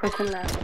Person left.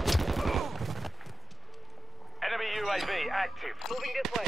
Enemy UAV active. Moving this way.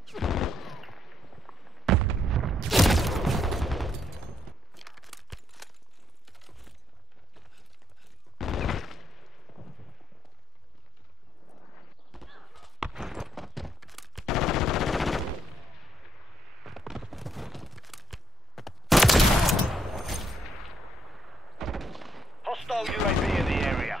Hostile UAV in the area.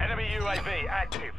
Enemy UAV active.